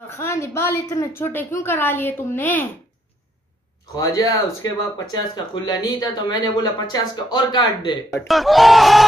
खान बाल इतने छोटे क्यों करा लिए तुमने? ख्वाजा उसके बाद पचास का खुला नहीं था तो मैंने बोला पचास का और काट दे।